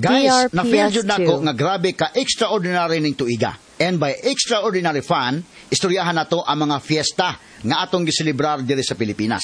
Guys, na-feel jud DRPS2. nako nga grabe ka extraordinary ning tuiga. And by extraordinary fun, istoryahan nato ang mga fiesta nga atong giselebrar diri sa Pilipinas.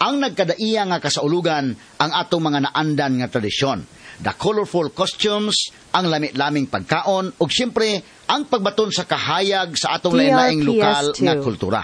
Ang nagkadaiya nga kasaulugan ang atong mga naandan nga tradisyon. The colorful costumes, ang lamit-laming pagkaon, ug siyempre ang pagbaton sa kahayag sa atong lain-laing lokal DRPS2. nga kultura.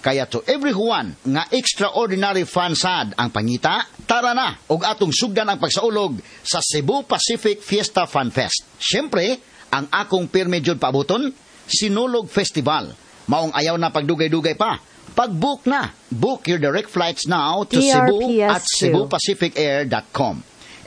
Kaya to everyone nga extraordinary fun sad ang pangita, tara na og atong sugdan ang pagsaulog sa Cebu Pacific Fiesta Fun Fest. Siyempre, ang akong pirmi jud paabuton, Sinulog Festival. Maong ayaw na pagdugay-dugay pa. Pag-book na. Book your direct flights now to Cebu at DRPS2. cebupacificair.com.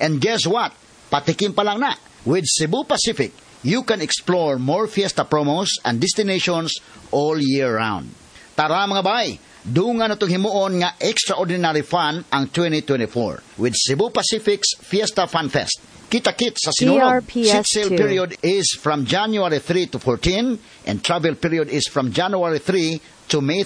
And guess what? Patikim pa lang na. With Cebu Pacific, you can explore more fiesta promos and destinations all year round. Tara mga bay, dungan na itong himuon nga extraordinary fun ang 2024 with Cebu Pacific's Fiesta Fun Fest. Kita-kit sa Sinulog. DRPS2. Seat sale period is from January 3 to 14 and travel period is from January 3 to May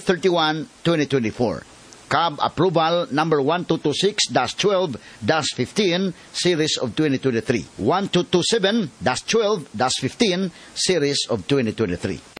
31, 2024. CAB Approval number 1226-12-15 Series of 2023. 1227-12-15 Series of 2023.